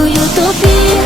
Дякую тобі,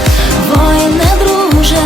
воїне друже,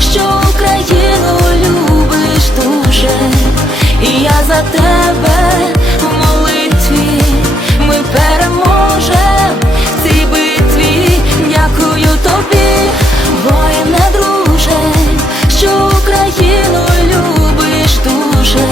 що Україну любиш дуже, і я за тебе в молитві, ми переможем в цій битві. Дякую тобі, воїне друже, що Україну любиш дуже.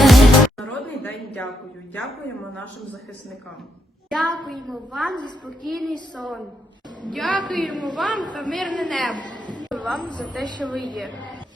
Народний день дякую. Дякуємо нашим захисникам. Дякуємо вам за спокійний сон. Дякуємо вам за мирне небо. Дякую вам за те, що ви є.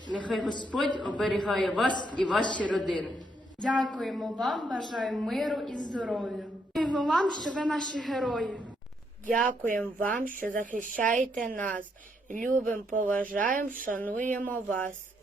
Нехай Господь оберігає вас і ваші родини. Дякуємо вам, бажаємо миру і здоров'я. Дякуємо вам, що ви наші герої. Дякуємо вам, що захищаєте нас. Любимо, поважаємо, шануємо вас.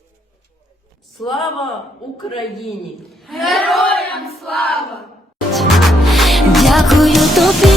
Слава Україні! Героям слава! Дякую тобі,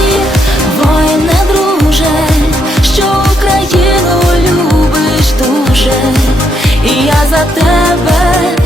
за тебе.